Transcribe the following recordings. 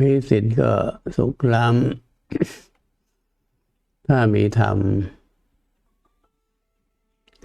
มีสิทธิ์ก็สุขล้ำถ้ามีธรรม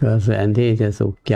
ก็แสนที่จะสุขใจ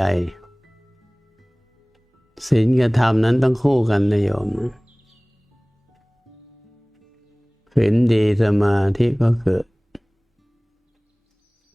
ศีลกับธรรมนั้นต้องคู่กันนะโยมศีลดีสมาธิก็เกิด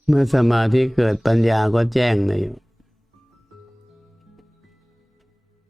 เมื่อสมาธิเกิดปัญญาก็แจ้งนะโยม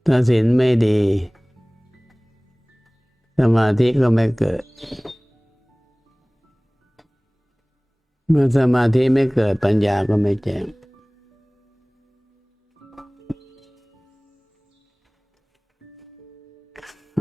ถ้าศีลไม่ดี สมาธิก็ไม่เกิด เมื่อสมาธิไม่เกิดปัญญาก็ไม่แจ้ง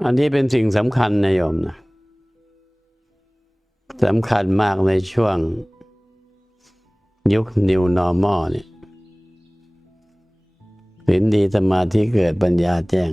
อันนี้เป็นสิ่งสำคัญนะโยมนะสำคัญมากในช่วงยุค New Normal เนี่ยศีลดีสมาธิเกิดปัญญาแจ้ง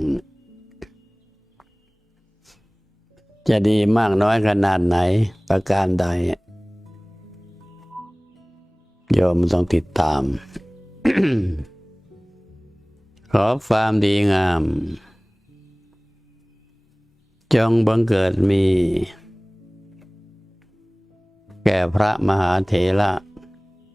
จะดีมากน้อยขนาดไหนประการใด โยมต้องติดตาม ขอความดีงาม จงบังเกิดมี แก่พระมหาเถระ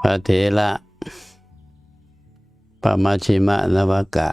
พระเถระปมาชิมะนวกะ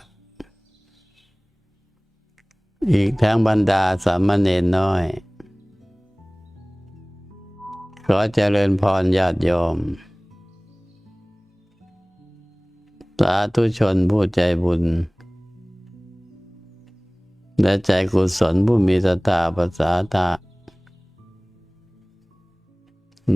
อีกทั้งบรรดาสามเณรน้อย ขอเจริญพรญาติโยม สาธุชนผู้ใจบุญ และใจกุศลผู้มีสตาภาษาตา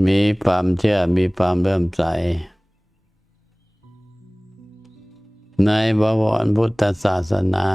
มีความเชื่อมีความเริ่มใส ในบวรพุทธศาสนา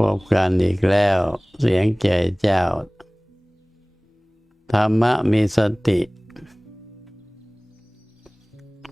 พบกันอีกแล้ว เสียงใจเจ้า ธรรมะมีสติ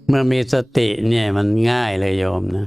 เมื่อมีสติเนี่ยมันง่ายเลยโยมนะ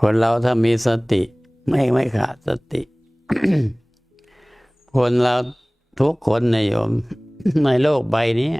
คนเราถ้ามีสติ ไม่ไม่ขาดสติ คนเราทุกคนนะโยม ในโลกใบนี้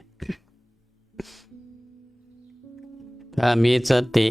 ถ้ามีสติ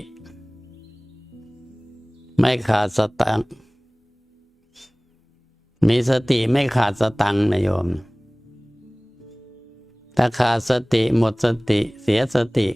ไม่ขาดสตังมีสติไม่ขาดสตังนะโยม ถ้าขาดสติหมดสติเสียสติ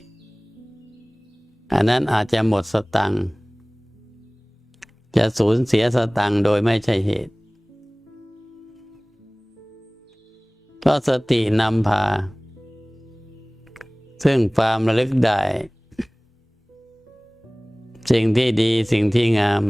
อันนั้นอาจจะหมดสตังจะสูญเสียสตังโดยไม่ใช่เหตุเพราะสตินำพา ซึ่งความระลึกได้ สิ่งที่ดีสิ่งที่งาม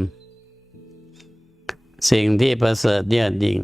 สิ่งที่ประเสริฐเยี่ยยิ่ง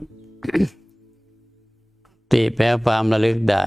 ติแปลความระลึกได้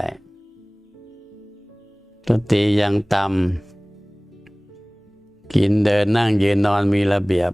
สติยังต่ำกินเดินนั่งยืนนอนมีระเบียบ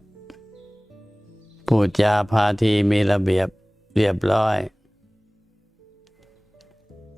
พูดจาพาทีมีระเบียบเรียบร้อย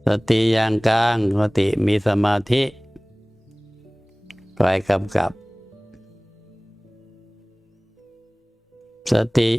สติอย่างกลางสติมีสมาธิคอยกำกับ สติ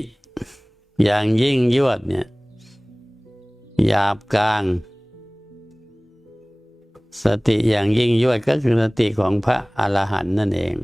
อย่างยิ่งยวดเนี่ยหยาบกลาง สติอย่างยิ่งยวดก็คือสติของพระอรหันต์นั่นเอง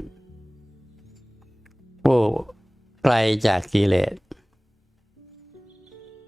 ผู้ไกลจากกิเลส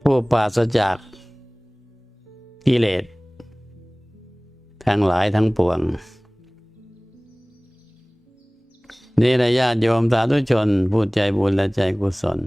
ผู้ปราศจากกิเลสทั้งหลายทั้งปวง นี่ระญาติโยมสาธุชน ผู้ใจบุญและใจกุศล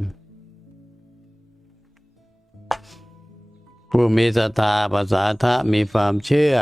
ผู้มีศรัทธาภาษาทะมีความเชื่อ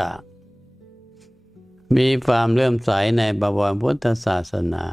มีความเลื่อมใสในบวรพุทธศาสนา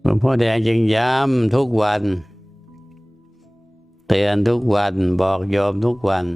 หลวงพ่อแดงยังย้ำทุกวัน เตือนทุกวันบอกโยมทุกวัน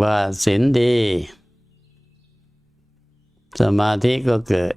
ว่าศีลดี สมาธิก็เกิด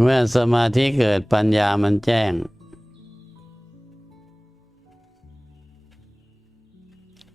เมื่อสมาธิเกิดปัญญามันแจ้ง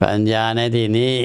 ปัญญาในที่นี้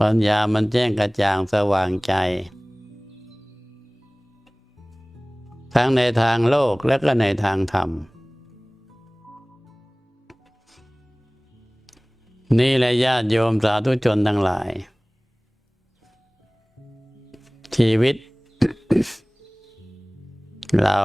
ปัญญามันแจ้งกระจ่างสว่างใจ ทั้งในทางโลกและก็ในทางธรรม นี่แหละญาติโยมสาธุชนทั้งหลาย ชีวิต เรา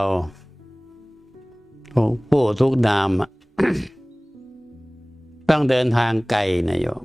ผู้ทุกนาม ต้องเดินทางไกลนะโยม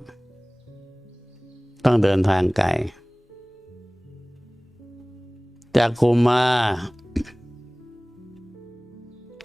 ต้องเดินทางไกล จากคุมา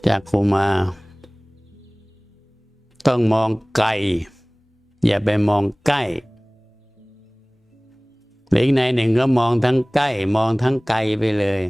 จากคุมา ต้องมองไกล อย่าไปมองใกล้หรืออีกในหนึ่งก็มองทั้งใกล้ มองทั้งไกลไปเลย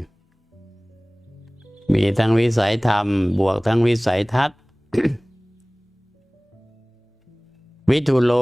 มีทั้งวิสัยธรรม บวกทั้งวิสัยทัศน์ วิทุโล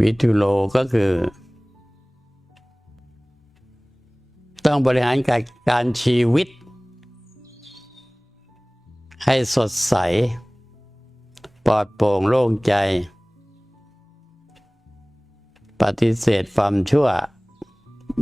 วิทุโลก็คือ ต้องบริหารการการชีวิต ให้สดใส ปลอดโปร่งโล่งใจ ปฏิเสธความชั่ว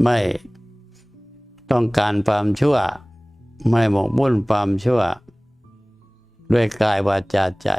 ไม่ต้องการความชั่ว ไม่หมกมุ่นความชั่ว ด้วยกายวาจาใจ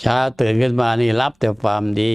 เช้าตื่นขึ้นมานี่รับแต่ความดี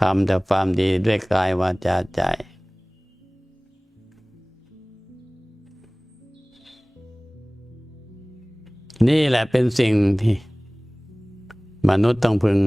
ทำแต่ความดีด้วยกายวาจาใจ นี่แหละเป็นสิ่งที่มนุษย์ต้องพึง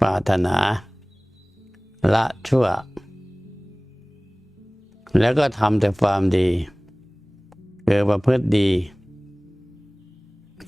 ปรารถนา ละชั่ว แล้วก็ทำแต่ความดีเกิดประพฤติดี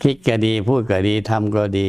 คิดก็ดีพูดก็ดีทำก็ดี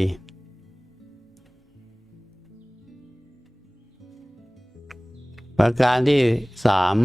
ประการที่สาม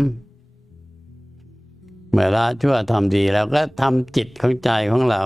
เมื่อละชั่วทำดี แล้วก็ทำจิตของใจของเรา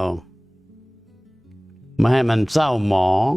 ไม่ให้มันเศร้าหมอง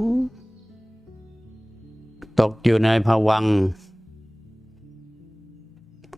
ตกอยู่ในภวัง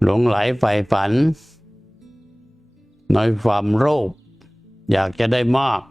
หลงไหลใฝ่ฝัน ในความโลภอยากจะได้มาก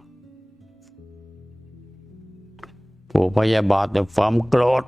ผู้พยาบาทแต่ความโกรธ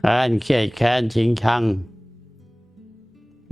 แค้นเครียดแค้นชิงชัง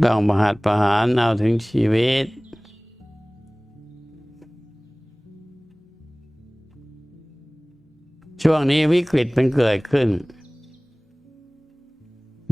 ต้องมหัดประหารเอาถึงชีวิต ช่วงนี้วิกฤตมันเกิดขึ้น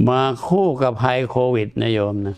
มาคู่กับภัยโควิดนะโยมนะ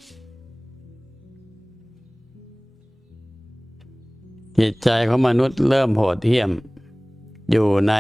จิตใจของมนุษย์เริ่มโหดเหี้ยม อยู่ใน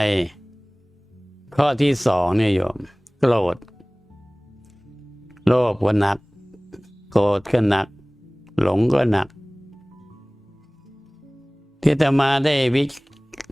ข้อที่สองเนี่ยโยม โกรธ โลภก็หนัก โกรธก็หนัก หลงก็หนัก ที่จะมาได้วิ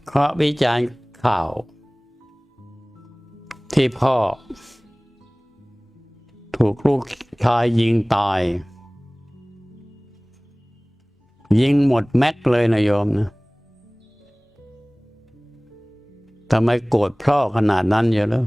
เคราะห์วิจารณ์ข่าว ที่พ่อ ถูกลูกชายยิงตาย ยิงหมดแม็กเลยนะโยมนะทำไมโกรธพ่อขนาดนั้นเยอะแล้ว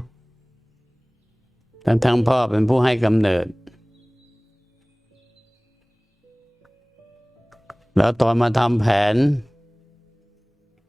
ทั้งทั้งพ่อเป็นผู้ให้กำเนิด แล้วตอนมาทำแผน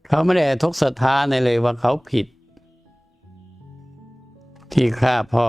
เขาไม่ได้ทกสถานในเลยว่าเขาผิด ที่ฆ่าพ่อ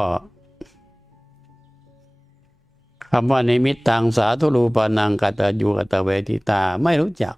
คำว่านิมิตตังสาธุรูปานังกตตายูกตตเวทิตาไม่รู้จัก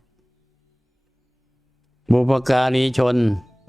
บุปการีชน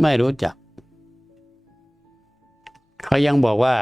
ไม่รู้จัก เขายังบอกว่า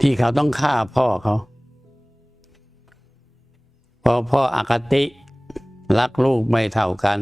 ที่เขาต้องฆ่าพ่อเขาเพราะพ่ออคติรักลูกไม่เท่ากัน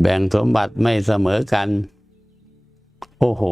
แบ่งสมบัติไม่เสมอกัน โอ้โห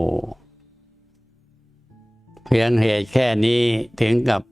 เพียงเหตุแค่นี้ถึงกับ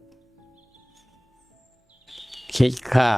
คิดฆ่า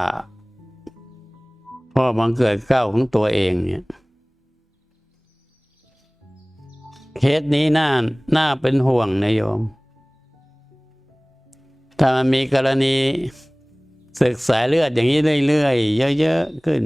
พ่อบังเกิดเก้าของตัวเองเนี่ยเคสนี้น่าน่าเป็นห่วงนะโยม ถ้ามันมีกรณีศึกสายเลือดอย่างนี้เรื่อยๆ เยอะๆ ขึ้น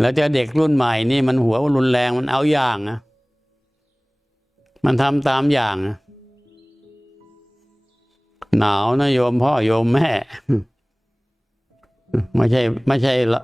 แล้วจะเด็กรุ่นใหม่นี่มันหัวรุนแรงมันเอาอย่างนะมันทำตามอย่างนะหนาวนะโยมพ่อโยมแม่ไม่ใช่ ไม่ใช่ละ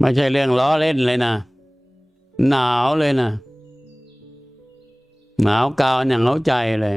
ไม่ใช่เรื่องล้อเล่นเลยนะหนาวเลยนะหนาวกาวอย่างเข้าใจเลย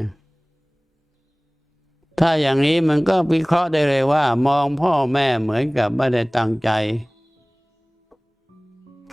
ถ้าอย่างนี้มันก็วิเคราะห์ได้เลยว่า มองพ่อแม่เหมือนกับไม่ได้ตั้งใจ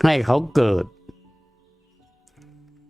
ให้เขาเกิด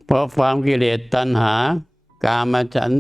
เพราะความกิเลสตัณหา กามาฉัน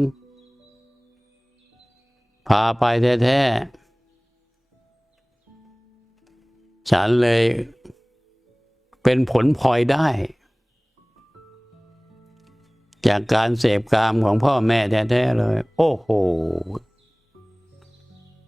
พาไปแท้ๆ ฉันเลยเป็นผลพลอยได้ จากการเสพกามของพ่อแม่แท้ๆเลย โอ้โห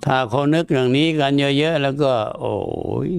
ถ้าเขานึกอย่างนี้กันเยอะๆ แล้วก็ โอ้ย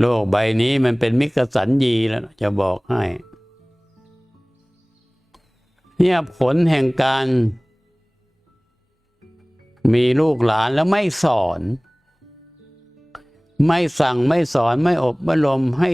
โลกใบนี้มันเป็นมิกสันยีแล้วจะบอกให้ เนี่ยผลแห่งการ มีลูกหลานแล้วไม่สอน ไม่สั่งไม่สอนไม่อบไม่ลมให้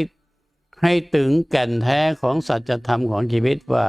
ให้ถึงแก่นแท้ของสัจธรรมของชีวิตว่า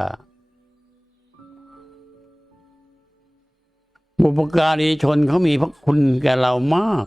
บุปการีชนเขามีพระคุณแก่เรามาก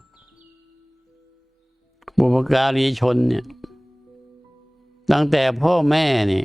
การีชนเนี่ยตั้งแต่พ่อแม่นี่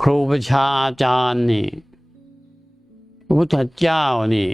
ครูประชาอาจารย์นี่พระพุทธเจ้านี่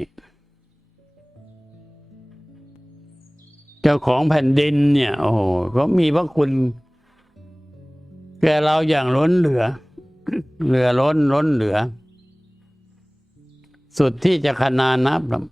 เจ้าของแผ่นดินเนี่ย โอ้โหเขามีพระคุณ แก่เราอย่างล้นเหลือ เหลือล้นล้นเหลือ สุดที่จะขนานับหรอก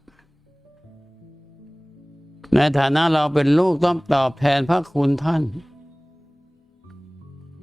ในฐานะเราเป็นลูกต้องตอบแทนพระคุณท่าน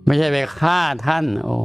ไม่ใช่ไปฆ่าท่าน โอ้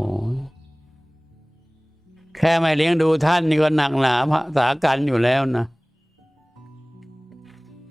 แค่ไม่เลี้ยงดูท่านนี่ก็หนักหนาพระสากันอยู่แล้วนะ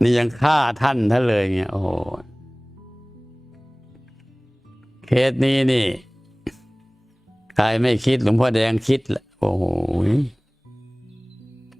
นี่ยังฆ่าท่านท่านเลยเนี่ยโอ้โหเคสนี้นี่ใครไม่คิดหลวงพ่อแดงคิดละโอ้โห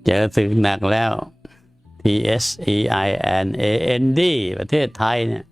เจอสึกหนักแล้ว T S E I N A N D ประเทศไทยเนี่ย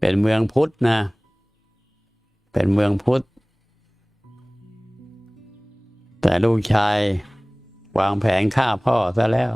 เป็นเมืองพุทธนะ เป็นเมืองพุทธ แต่ลูกชายวางแผนฆ่าพ่อซะแล้ว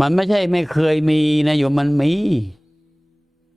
มันไม่ใช่ไม่เคยมีนะโยมมันมี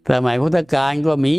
สมัยพุทธกาลก็มี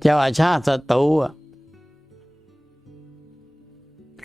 เจ้าอาชาติศัตรู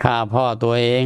ฆ่าพ่อตัวเอง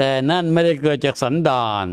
แต่นั่นไม่ได้เกิดจากสันดาน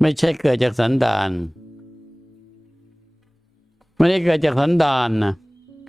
ไม่ใช่เกิดจากสันดาน ไม่ได้เกิดจากสันดานนะ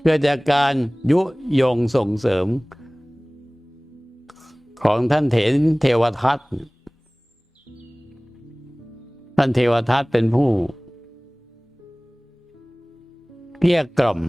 เกิดจากการยุยงส่งเสริม ของท่านเถนเทวทัตท่านเทวทัตเป็นผู้เกลี้ยกล่อม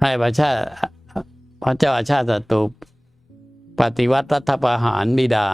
ให้พระชาติพระเจ้าอาชาติศัตรู ปฏิวัติรัฐประหารบิดา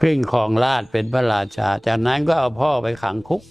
ขึ้นของราชเป็นพระราชา จากนั้นก็เอาพ่อไปขังคุก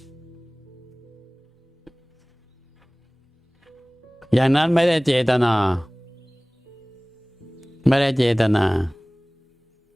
อย่างนั้นไม่ได้เจตนา ไม่ได้เจตนา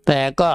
แต่ก็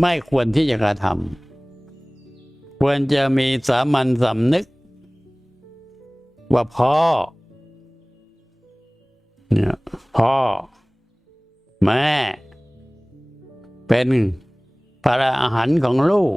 ไม่ควรที่จะกระทำควรจะมีสามัญสำนึก ว่าพ่อ เนี่ยพ่อ แม่ เป็นพระอาหารของลูก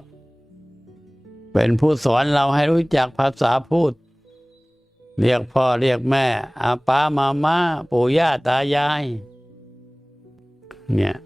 เป็นผู้สอนเราให้รู้จักภาษาพูด เรียกพ่อเรียกแม่ อาป้ามาม่าปู่ย่าตายาย เนี่ย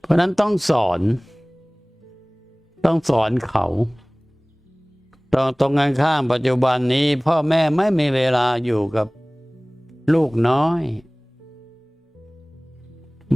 เพราะนั้นต้องสอน ต้องสอนเขา ตรงตรงกันข้ามปัจจุบันนี้ พ่อแม่ไม่มีเวลาอยู่กับลูกน้อย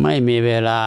ไม่มีเวลา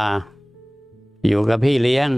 อยู่กับพี่เลี้ยง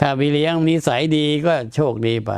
ถ้าพี่เลี้ยงนิสัยดีก็โชคดีไป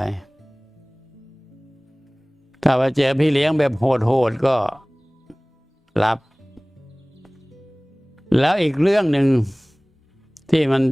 ถ้าว่าเจอพี่เลี้ยงแบบโหดๆก็รับ แล้วอีกเรื่องหนึ่งที่มัน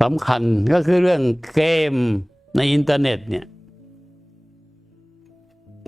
สำคัญก็คือเรื่องเกมในอินเทอร์เน็ตเนี่ย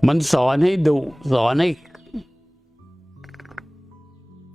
มันสอนให้ดุสอนให้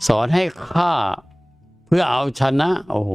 สอนให้ฆ่าเพื่อเอาชนะ โอ้โห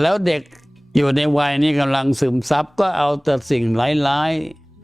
แล้วเด็กอยู่ในวัยนี้กำลังซึมซับก็เอาแต่สิ่งร้าย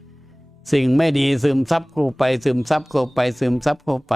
ๆ สิ่งไม่ดีซึมซับเข้าไป ซึมซับเข้าไป ซึมซับเข้าไป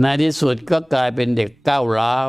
ในที่สุดก็กลายเป็นเด็กก้าวร้าว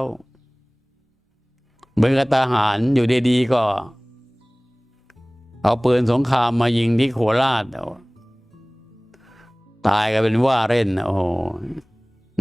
เหมือนกับทหารอยู่ดีๆก็ เอาปืนสงครามมายิงที่โคราชตายกันเป็นว่าเล่นนะโอ้โห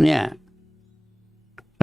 เนี่ย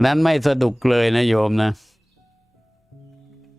นั้นไม่สนุกเลยนะโยมนะ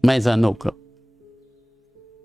ไม่สนุกหรอก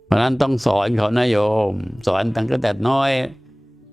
เพราะฉะนั้นต้องสอนเขานะโยม สอนตั้งแต่น้อย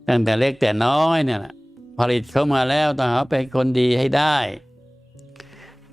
ตั้งแต่เล็กแต่น้อยเนี่ยแหละ ผลิตเขามาแล้วต้องหาเป็นคนดีให้ได้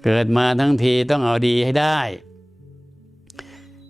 เกิดมาทั้งทีต้องเอาดีให้ได้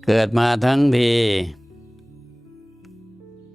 เกิดมาทั้งที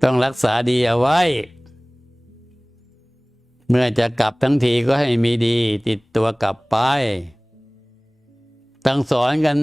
ต้องรักษาดีเอาไว้ เมื่อจะกลับทั้งทีก็ให้มีดี ติดตัวกลับไปต้องสอนกัน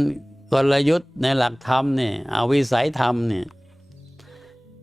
กลยุทธ์ในหลักธรรมเนี่ยเอาวิสัยธรรมเนี่ย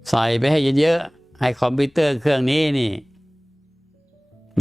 ใส่ไปให้เยอะๆให้คอมพิวเตอร์เครื่องนี้นี่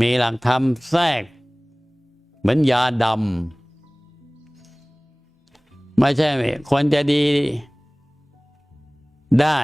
มีหลักธรรมแทรก เหมือนยาดำไม่ใช่คนจะดีได้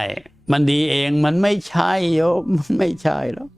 มันดีเองมันไม่ใช่โยมไม่ใช่แล้ว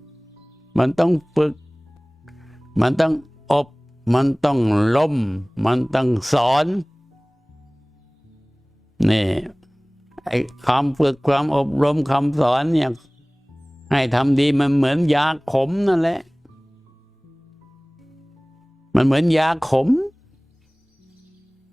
มันต้องฝึก มันต้องอบ มันต้องล้ม มันต้องสอนนี่ไอ้ความฝึกความอบรมคำสอนเนี่ยให้ทำดีมันเหมือนยาขมนั่นแหละ มันเหมือนยาขม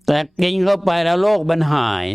แต่กินเข้าไปแล้วโรคมันหาย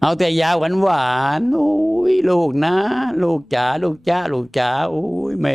เอาแต่ยาหวานหวานอุ้ยลูกนะ ลูกจ๋าลูกจ้าลูกจ๋าอุ้ยไม่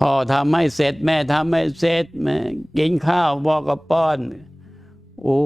พ่อทำไม่เสร็จ แม่ทำไม่เสร็จแม่กินข้าวบอกกับป้อนโอ้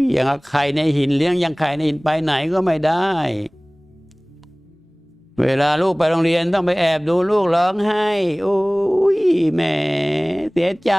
ยอย่างไข่ในหินเลี้ยงยังไข่ในหินไปไหนก็ไม่ได้ เวลาลูกไปโรงเรียนต้องไปแอบดูลูกร้องไห้โอ้ยแม่เสียใจ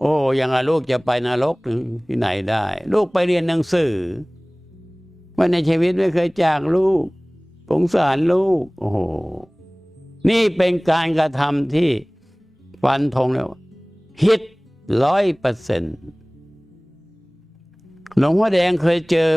โอ้ยังไงลูกจะไปนรกที่ไหนได้ ลูกไปเรียนหนังสือว่าในชีวิตไม่เคยจากลูกสงสารลูก โอ้โหนี่เป็นการกระทำที่ฟันธงแล้วฮิตร้อยเปอร์เซ็นต์หลวงพ่อแดงเคยเจอ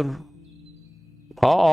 พออ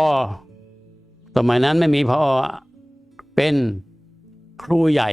สมัยนั้นไม่มีพออเป็นครูใหญ่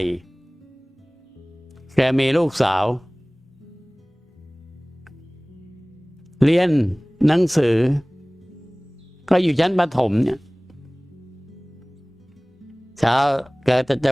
แกมีลูกสาว เรียนหนังสือ ก็อยู่ชั้นประถมเนี่ยเช้าแกจะจะ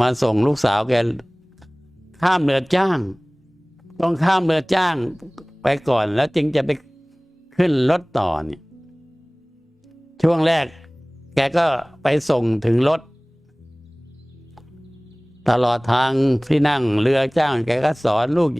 มาส่งลูกสาวแกข้ามเรือจ้าง ต้องข้ามเรือจ้างไปก่อนแล้วจึงจะไปขึ้นรถต่อเนี่ย ช่วงแรก แกก็ไปส่งถึงรถ ตลอดทางที่นั่งเรือจ้าง แกก็สอนลูก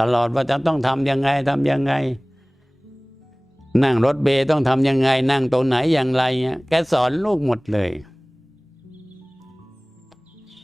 ตลอดว่าจะต้องทำยังไงทำยังไง นั่งรถเบย์ต้องทำยังไง นั่งตรงไหนอย่างไรเนี่ยแกสอนลูกหมดเลย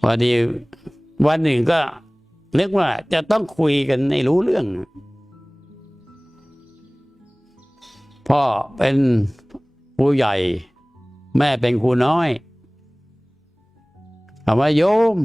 พอดีวันหนึ่งก็นึกว่าจะต้องคุยกันในรู้เรื่อง พ่อเป็นผู้ใหญ่ แม่เป็นครูน้อยถามว่าโยม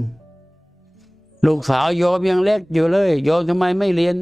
ลูกสาวโยมยังเล็กอยู่เลย โยมทำไมไม่เรียน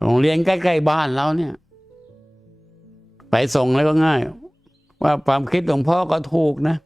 โรงเรียนใกล้ๆบ้านเราเนี่ย ไปส่งแล้วก็ง่าย ว่าความคิดของพ่อก็ถูกนะ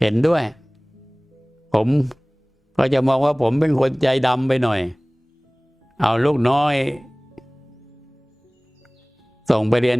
เห็นด้วย ผมก็จะมองว่าผมเป็นคนใจดำไปหน่อย เอาลูกน้อย ส่งไปเรียน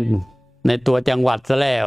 ในตัวจังหวัดซะแล้ว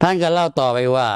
ท่านก็เล่าต่อไปว่า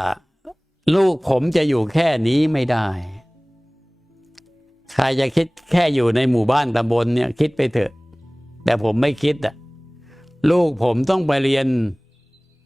ลูกผมจะอยู่แค่นี้ไม่ได้ ใครจะคิดแค่อยู่ในหมู่บ้านตำบลเนี่ย คิดไปเถอะ แต่ผมไม่คิดอะ ลูกผมต้องไปเรียน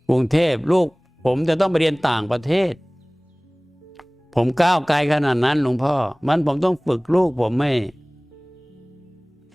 กรุงเทพลูกผมจะต้องไปเรียนต่างประเทศ ผมก้าวไกลขนาดนั้นหลวงพ่อ มันผมต้องฝึกลูกผมไม่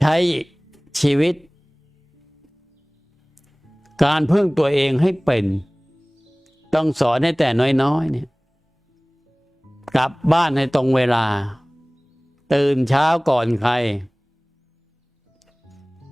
ใช้ชีวิต การพึ่งตัวเองให้เป็น ต้องสอนให้แต่น้อยๆเนี่ยกลับบ้านให้ตรงเวลา ตื่นเช้าก่อนใคร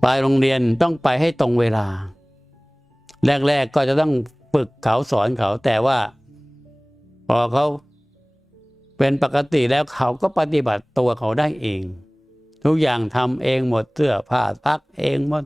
ไปโรงเรียนต้องไปให้ตรงเวลา แรก ๆก็จะต้องฝึกเขาสอนเขาแต่ว่า พอเขาเป็นปกติแล้วเขาก็ปฏิบัติตัวเขาได้เอง ทุกอย่างทำเองหมดเสื้อผ้าซักเองหมด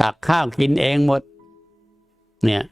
ตักข้าวกินเองหมด เนี่ย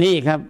นี่ครับ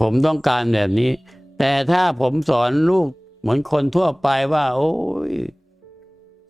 ผมต้องการแบบนี้ แต่ถ้าผมสอนลูกเหมือนคนทั่วไปว่า โอ้ย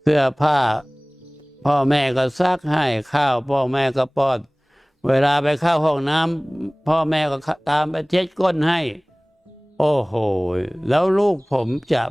เสื้อผ้า พ่อแม่ก็ซักให้ข้าว พ่อแม่ก็ป้อนเวลาไปเข้าห้องน้ำพ่อแม่ก็ตามไปเช็ดก้นให้ โอ้โห แล้วลูกผมจะ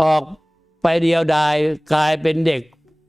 ออกไปเดียวดายกลายเป็นเด็ก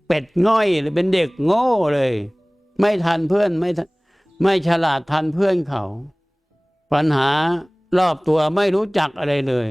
เป็ดง่อยหรือเป็นเด็กโง่เลย ไม่ทันเพื่อนไม่ไม่ฉลาดทันเพื่อนเขา ปัญหารอบตัวไม่รู้จักอะไรเลย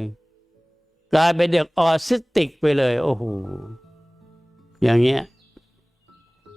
กลายเป็นเด็กออทิสติกไปเลย โอ้โหอย่างเงี้ย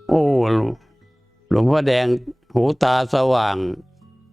โอ้หลวงพ่อแดงหูตาสว่าง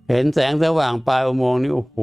เห็นแสงสว่างปลายอุโมงค์นี่โอ้โห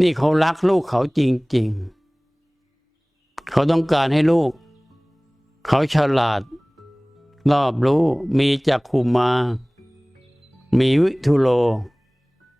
นี่เขารักลูกเขาจริง ๆ เขาต้องการให้ลูก เขาฉลาด รอบรู้มีจักขุมา มีวิทุโล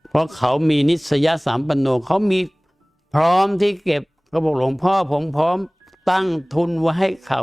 เพราะเขามีนิสยสามปนโนเขามีพร้อมที่เก็บเขาบอกหลวงพ่อผมพร้อมตั้งทุนไว้ให้เขา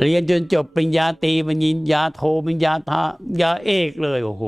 เรียนจนจบปริญญาตรีปริญญาโทปริญญาทายาเอกเลยโอ้โห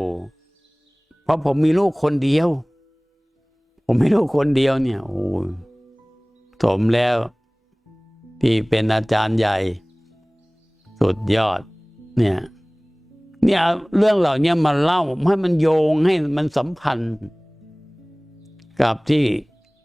เพราะผมมีลูกคนเดียว ผมมีลูกคนเดียวเนี่ยโอ้ยสมแล้ว ที่เป็นอาจารย์ใหญ่ สุดยอด เนี่ยเนี่ยเรื่องเหล่านี้มาเล่าให้มันโยงให้มันสัมพันธ์ กับที่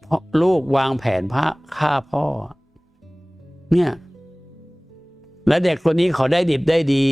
พ่อลูกวางแผนพระฆ่าพ่อ เนี่ย และเด็กคนนี้เขาได้ดิบได้ดี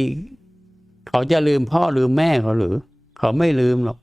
เขาจะลืมพ่อลืมแม่เขาหรือ เขาไม่ลืมหรอก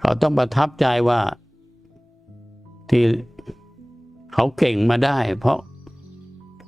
เขาต้องประทับใจว่าที่เขาเก่งมาได้ เพราะ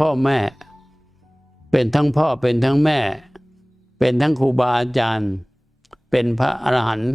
พ่อแม่ เป็นทั้งพ่อเป็นทั้งแม่ เป็นทั้งครูบาอาจารย์ เป็นพระอรหันต์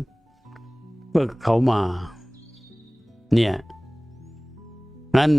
ฝึกเขามา เนี่ยนั้น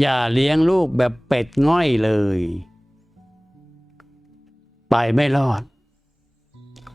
อย่าเลี้ยงลูกแบบเป็ดง่อยเลย ไปไม่รอด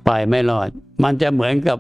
ไปไม่รอด มันจะเหมือนกับ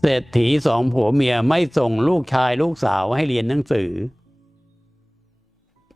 เศรษฐีสองผัวเมียไม่ส่งลูกชายลูกสาวให้เรียนหนังสือ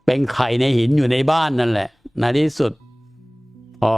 เป็นไข่ในหินอยู่ในบ้านนั่นแหละในที่สุดพอ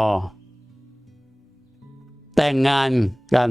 แต่งงานกัน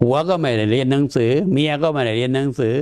หัวก็ไม่ได้เรียนหนังสือ เมียก็ไม่ได้เรียนหนังสือ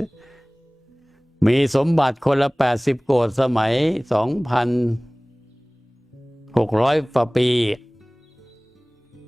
มีสมบัติคนละแปดสิบโกดสมัยสองพันหกร้อยกว่าปี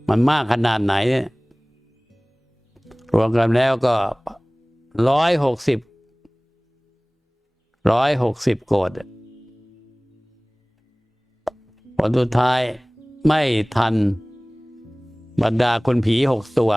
มันมากขนาดไหน รวมกันแล้วก็ร้อยหกสิบ ร้อยหกสิบโกดผลสุดท้ายไม่ทันบรรดาคนผีหกตัว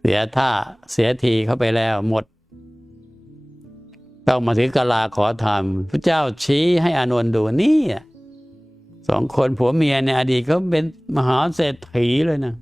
เสียท่าเสียทีเข้าไปแล้วหมด ต้องมาถึงกลาขอทานพระเจ้าชี้ให้อานนท์ดูนี่อะสองคนผัวเมียในอดีตเขาเป็นมหาเศรษฐีเลยนะ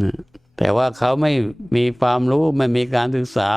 นะแต่ว่าเขาไม่มีความรู้ ไม่มีการศึกษา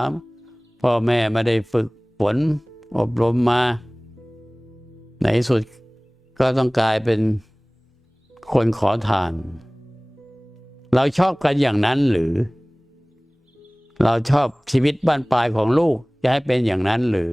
พ่อแม่ไม่ได้ฝึกฝนอบรมมาในสุดก็ต้องกลายเป็นคนขอทาน เราชอบกันอย่างนั้นหรือ เราชอบชีวิตบ้านปลายของลูกจะให้เป็นอย่างนั้นหรือ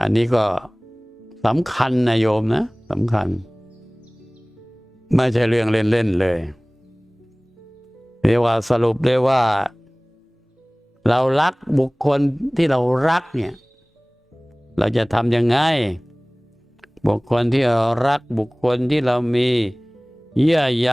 อันนี้ก็สำคัญนะโยมนะสำคัญ ไม่ใช่เรื่องเล่นๆเลยเรียกว่าสรุปได้ว่า เรารักบุคคลที่เรารักเนี่ย เราจะทำยังไง บุคคลที่เรารักบุคคลที่เรามีเยื่อใย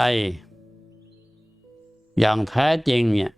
อย่างแท้จริงเนี่ย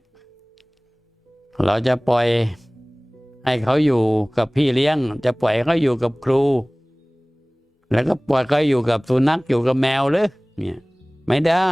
เราจะปล่อยให้เขาอยู่กับพี่เลี้ยง จะปล่อยเขาอยู่กับครู แล้วก็ปล่อยเขาอยู่กับสุนัขอยู่กับแมวเลยเนี่ยไม่ได้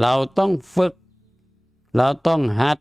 เราต้องฝึก เราต้องหัด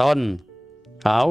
ตน เขา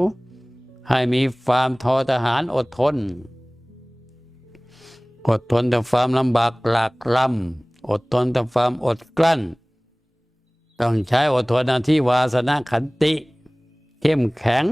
ให้มีความทอทหารอดทน อดทนต่อความลำบากหลากลำอดทนต่อความอดกลั้น ต้องใช้อดทนที่วาสนาขันติ เข้มแข็ง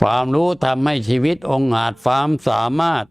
ความรู้ทำให้ชีวิตองอาจความสามารถ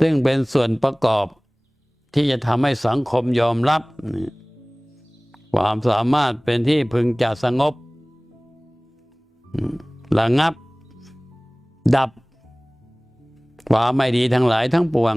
ซึ่งเป็นส่วนประกอบที่จะทำให้สังคมยอมรับ ความสามารถเป็นที่พึงจะสงบระงับ ดับ ความไม่ดีทั้งหลายทั้งปวง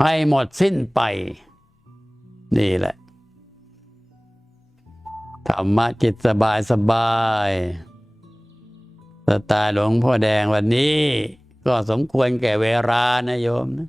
ให้หมดสิ้นไป นี่แหละ ธรรมะจิตสบายสบายสไตล์หลวงพ่อแดงวันนี้ ก็สมควรแก่เวลานะโยมนะ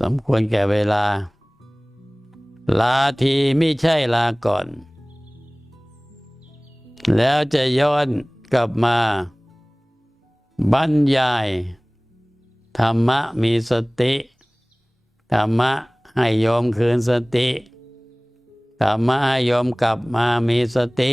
สมควรแก่เวลา ลาทีไม่ใช่ลาก่อน แล้วจะย้อนกลับมา บรรยาย ธรรมะมีสติ ธรรมะให้โยมคืนสติ ธรรมะให้โยมกลับมามีสติ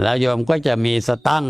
แล้วโยมก็จะมีสตั้ง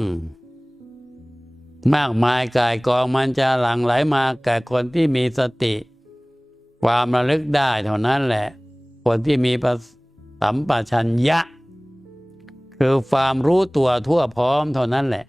มากมายกายกองมันจะหลั่งไหลมาแก่คนที่มีสติ ความระลึกได้เท่านั้นแหละ คนที่มีประสัมปชัญญะ คือความรู้ตัวทั่วพร้อมเท่านั้นแหละ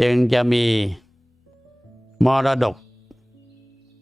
จึงจะมีมรดก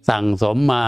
สั่งสมมา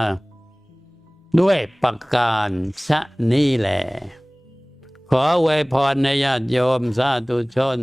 ด้วยประการชะนี้แหละ ขออวยพรในญาติโยมสาธุชน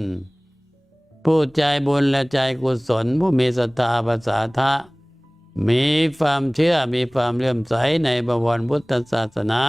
ผู้ใจบุญและใจกุศลผู้มีศรัทธาภาษาทะ มีความเชื่อมีความเลื่อมใสในบวรพุทธศาสนา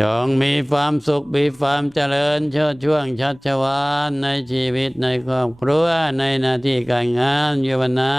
ยองมีความสุขมีความเจริญเชิดช่วงชัชวานในชีวิตในครอบครัวในหน้าที่การงานยวันะ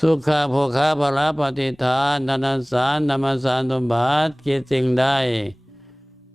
สุขาโภคาภละปฏิทานธนสารธรรมสารสมบัติคิดสิ่งใด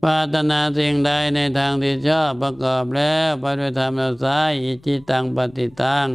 ปารถนาสิ่งใดในทางที่ชอบประกอบแล้วไปด้วยธรรมแล้วสายอิจิตังปฏิตัง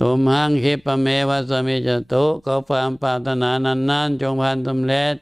ตุมหังคิปะเมวะสมิจตุก็ความปรารถนานั้นนั้นจงพันสำเร็จ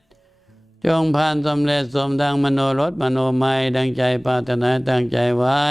จงผ่านสำเร็จสมดังมโนรสมโนไมยดังใจปรารถนาตั้งใจไว้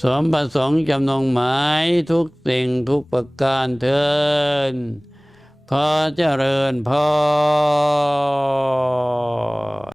สมประสงค์จำนงหมายทุกสิ่งทุกประการเทินขอเจริญพร